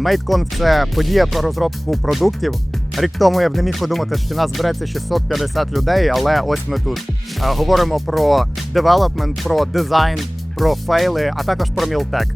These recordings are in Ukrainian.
MateConf – це подія про розробку продуктів. Рік тому я б не міг подумати, що нас збереться 650 людей, але ось ми тут. Е, Говоримо про девелопмент, про дизайн, про фейли, а також про мілтек.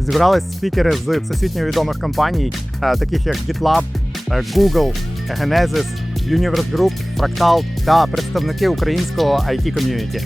Зібрались спікери з всесвітньо відомих компаній, е, таких як GitLab, е, Google, Genesis, Universe Group, Fractal та представники українського it ком'юніті.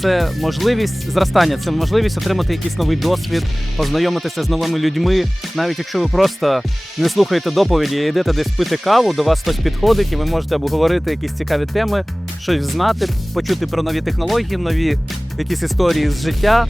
Це можливість зростання, це можливість отримати якийсь новий досвід, познайомитися з новими людьми. Навіть якщо ви просто не слухаєте доповіді і йдете десь пити каву, до вас хтось підходить, і ви можете обговорити якісь цікаві теми, щось знати, почути про нові технології, нові якісь історії з життя.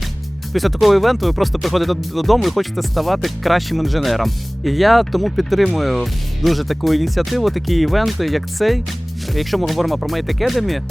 Після такого івенту ви просто приходите додому і хочете ставати кращим інженером. І я тому підтримую дуже таку ініціативу, такі івенти, як цей. Якщо ми говоримо про Mate Academy,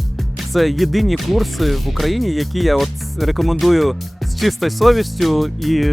це єдині курси в Україні, які я от рекомендую з чистою совістю і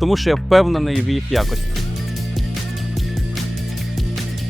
тому, що я впевнений в їх якості.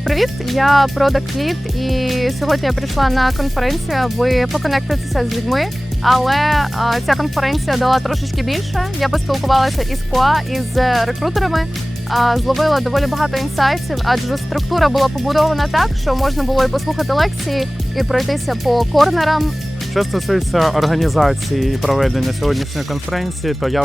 Привіт, я Product Lead і сьогодні я прийшла на конференцію, аби поконектитися з людьми. Але а, ця конференція дала трошечки більше. Я поспілкувалася із КУА, із рекрутерами, а, зловила доволі багато інсайтів, адже структура була побудована так, що можна було і послухати лекції, і пройтися по корнерам, Що стосується організації і проведення сьогоднішньої конференції, то я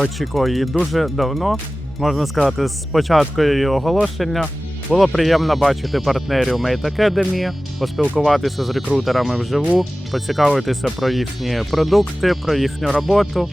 очікував її дуже давно. Можна сказати, з початку її оголошення. Було приємно бачити партнерів Mate Academy, поспілкуватися з рекрутерами вживу, поцікавитися про їхні продукти, про їхню роботу,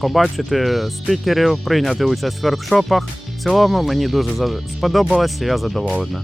побачити спікерів, прийняти участь в воркшопах. В цілому мені дуже за- сподобалося, я задоволений.